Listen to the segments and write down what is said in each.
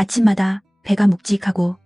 아침마다 배가 묵직하고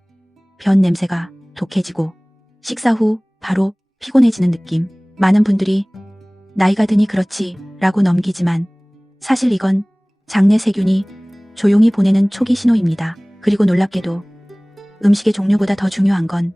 변 냄새가 독해지고 식사 후 바로 피곤해지는 느낌. 많은 분들이 나이가 드니 그렇지 라고 넘기지만 사실 이건 장내 세균이 조용히 보내는 초기 신호입니다. 그리고 놀랍게도 음식의 종류보다 더 중요한 건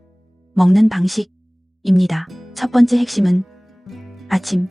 먹는 방식입니다. 첫 번째 핵심은 아침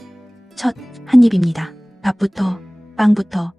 첫 한 입입니다. 밥부터 빵부터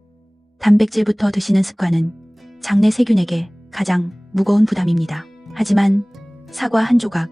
단백질부터 드시는 습관은 장내 세균에게 가장 무거운 부담입니다. 하지만 사과 한 조각,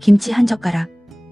김치 한 젓가락,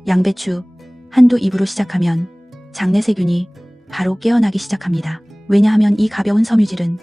양배추 한두 입으로 시작하면 장내 세균이 바로 깨어나기 시작합니다. 왜냐하면 이 가벼운 섬유질은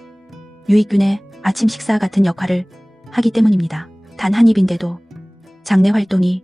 유익균의 아침 식사 같은 역할을 하기 때문입니다. 단 한 입인데도 장내 활동이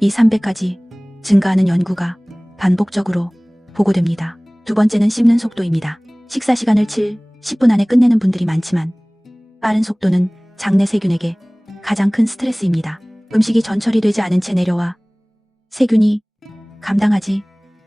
2, 3배까지 증가하는 연구가 반복적으로 보고됩니다. 두 번째는 씹는 속도입니다. 식사 시간을 7, 10분 안에 끝내는 분들이 많지만 빠른 속도는 장내 세균에게 가장 큰 스트레스입니다. 음식이 전처리 되지 않은 채 내려와 세균이 감당하지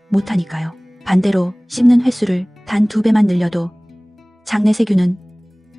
못하니까요. 반대로 씹는 횟수를 단 두 배만 늘려도 장내 세균은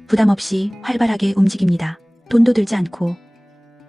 부담 없이 활발하게 움직입니다. 돈도 들지 않고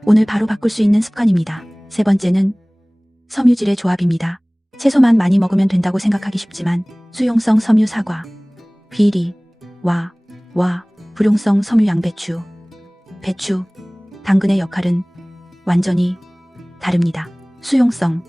오늘 바로 바꿀 수 있는 습관입니다. 세 번째는 섬유질의 조합입니다. 채소만 많이 먹으면 된다고 생각하기 쉽지만 수용성 섬유 사과, 비리, 와, 와, 불용성 섬유 양 배추, 배추, 당근의 역할은 완전히 다릅니다. 수용성,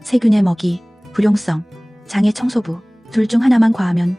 세균의 먹이, 불용성, 장의 청소부, 둘 중 하나만 과하면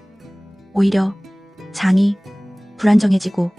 오히려 장이 불안정해지고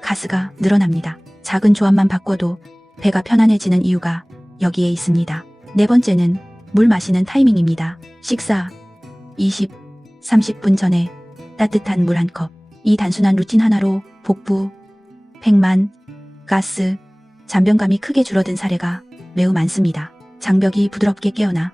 가스가 늘어납니다. 작은 조합만 바꿔도 배가 편안해지는 이유가 여기에 있습니다. 네 번째는 물 마시는 타이밍입니다. 식사 20, 30분 전에 따뜻한 물 한 컵. 이 단순한 루틴 하나로 복부, 팽만, 가스, 잔변감이 크게 줄어든 사례가 매우 많습니다. 장벽이 부드럽게 깨어나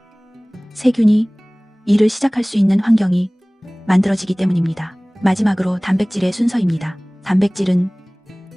세균이 일을 시작할 수 있는 환경이 만들어지기 때문입니다. 마지막으로 단백질의 순서입니다. 단백질은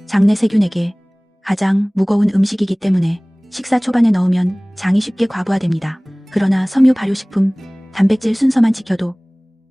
장내 세균에게 가장 무거운 음식이기 때문에 식사 초반에 넣으면 장이 쉽게 과부하됩니다. 그러나 섬유 발효식품, 단백질 순서만 지켜도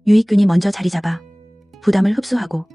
유익균이 먼저 자리 잡아 부담을 흡수하고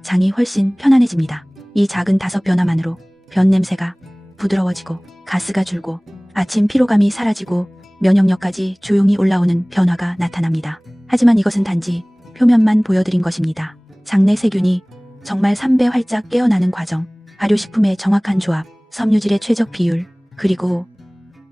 장이 훨씬 편안해집니다. 이 작은 다섯 변화만으로 변 냄새가 부드러워지고 가스가 줄고 아침 피로감이 사라지고 면역력까지 조용히 올라오는 변화가 나타납니다. 하지만 이것은 단지 표면만 보여드린 것입니다. 장내 세균이 정말 3배 활짝 깨어나는 과정, 발효식품의 정확한 조합, 섬유질의 최적 비율, 그리고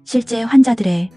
실제 환자들의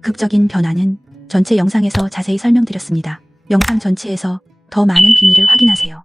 극적인 변화는 전체 영상에서 자세히 설명드렸습니다. 영상 전체에서 더 많은 비밀을 확인하세요.